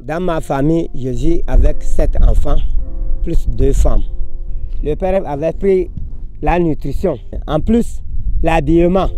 Dans ma famille, je vis avec sept enfants, plus deux femmes. Le père avait pris la nutrition, en plus l'habillement,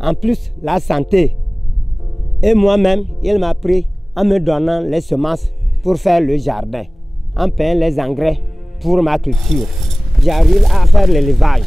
en plus la santé. Et moi-même, il m'a pris en me donnant les semences pour faire le jardin, en payant les engrais pour ma culture. J'arrive à faire l'élevage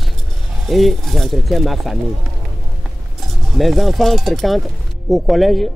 et j'entretiens ma famille. Mes enfants fréquentent au collège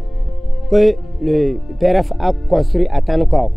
que le PRF a construit à Tanokor.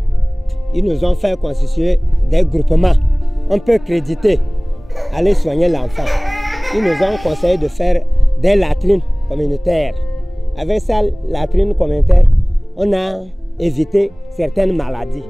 Ils nous ont fait constituer des groupements. On peut créditer, aller soigner l'enfant. Ils nous ont conseillé de faire des latrines communautaires. Avec ces latrines communautaires, on a évité certaines maladies.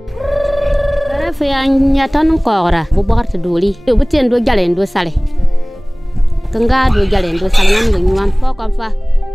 tinga do jalen do salŋani bi nyuan fo kam fa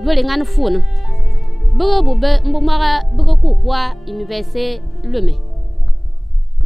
doli fu fun bugo bu be mbu bu ŋmaga bigi ku kuwa imivɛse le me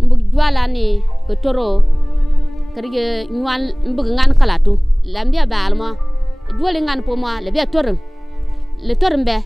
bu dwala ni ko toro kirigi nyuan n bigi kalatu. Lambia baali do le ŋani po mɔ le be toro le toro be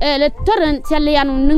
eh, le toro tɛli ya no n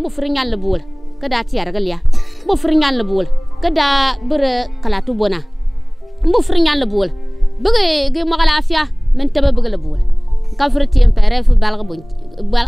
bu firi ŋani li bool ka daa tiɛrigi lia ya. Bu firi ŋani ka daa bere kalatu bona. Mu bu firi ŋani بقي جي مغلا عافية من تبى بقلبول بالغ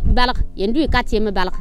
بالغ يندوي بالغ